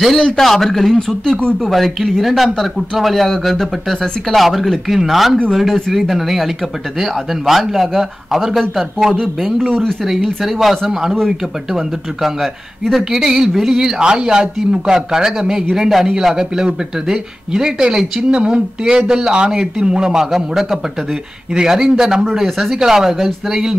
ஜெயலலிதா அவர்களின் சொத்து குவிப்பு வழக்கில் இரண்டாம் தர குற்றவாளியாக கருதப்பட்ட சசிகலா அவர்களுக்கு நான்கு வருட சிறை தண்டனை அளிக்கப்பட்டது. அதன் வாயிலாக அவர்கள் தற்போது பெங்களூரு சிறையில் சிறைவாசம் அனுபவிக்கப்பட்டு வந்துட்டு இருக்காங்க இதற்கிடையில் வெளியில் அஇஅதிமுக கழகமே இரண்டு அணிகளாக பிளவு பெற்றது. இரட்டைலை சின்னமும் தேர்தல் ஆணையத்தின் மூலமாக முடக்கப்பட்டது. இதை அறிந்த நம்மளுடைய சசிகலா அவர்கள் சிறையில்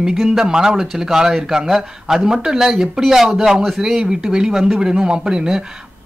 மிகுந்த மன உளைச்சலுக்கு ஆளாயிருக்காங்க. அது மட்டும் இல்ல எப்படியாவது அவங்க சிறையை விட்டு வெளி வந்து விடணும் அப்படின்னு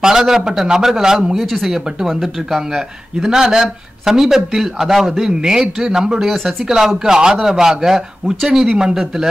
பலதரப்பட்ட நபர்களால் முயற்சி செய்யப்பட்டு வந்துட்டு இருக்காங்க இதனால சமீபத்தில் அதாவது நேற்று நம்மளுடைய சசிகலாவுக்கு ஆதரவாக உச்சநீதிமன்றத்துல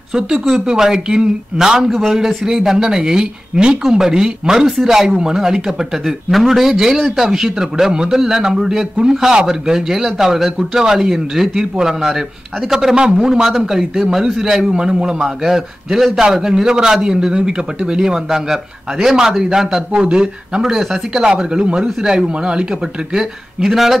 சொத்து குவிப்பு வழக்கின் நான்கு வருட சிறை தண்டனையை நீக்கும்படி மறுசீராய்வு மனு அளிக்கப்பட்டது. நம்மளுடைய ஜெயலலிதா விஷயத்துல கூட முதல்ல நம்மளுடைய குன்ஹா அவர்கள் ஜெயலலிதா அவர்கள் குற்றவாளி என்று தீர்ப்பு வழங்கினாரு. அதுக்கப்புறமா மூணு மாதம் கழித்து மறுசீராய்வு மனு மூலமாக ஜெயலலிதா அவர்கள் நிரபராதி என்று நிரூபிக்கப்பட்டு வெளியே வந்தாங்க. அதே மாதிரி தான் தற்போது நம்மளுடைய சசிகலா அவர்களும் மறுசீராய்வு மனு அளிக்கப்பட்டிருக்கு. இதனால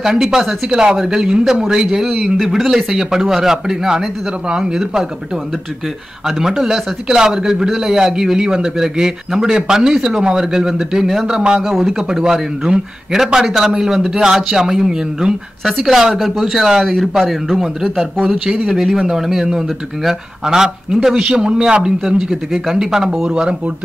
கண்டிப்பா சசிகலா அவர்கள் இந்த முறை ஜெயிலில் இருந்து விடுதலை செய்யப்படுவார் அப்படின்னு அனைத்து தரப்பினாலும் எதிர்பார்க்கப்பட்டு வந்துட்டு இருக்கு அது மட்டும் இல்ல சசிகலா அவர்கள் விடுதலையாகி வெளியே வந்த பிறகு நம்முடைய பன்னீர்செல்வம் அவர்கள் வந்துட்டு நிரந்தரமாக ஒதுக்கப்படுவார் என்றும் எடப்பாடி தலைமையில் வந்துட்டு ஆட்சி அமையும் என்றும் சசிகலா அவர்கள் பொதுச் செயலாளராக இருப்பார் என்றும் வந்துட்டு தற்போது செய்திகள் வெளிவந்தவனமே இருந்து வந்துட்டு இருக்குங்க ஆனா இந்த விஷயம் உண்மையா அப்படின்னு தெரிஞ்சுக்கிறதுக்கு கண்டிப்பா நம்ம ஒரு வாரம் பொறுத்து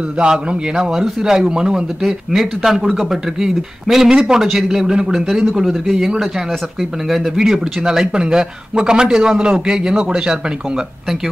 ஆகணும். ஏன்னா மறுசீராய்வு மனு வந்துட்டு நேற்று தான் கொடுக்கப்பட்டிருக்கு. இது மேலும் இது போன்ற செய்திகளை உடனுக்குடன் தெரிந்து கொள்வதற்கு எங்களோட சேனலை சப்ஸ்கிரைப் பண்ணுங்க. இந்த வீடியோ பிடிச்சிருந்தா லைக் பண்ணுங்க. உங்க கமெண்ட் எதுவாக இருந்தாலும் ஓகே எங்க கூட ஷேர் பண்ணிக்கோங்க. தேங்க்யூ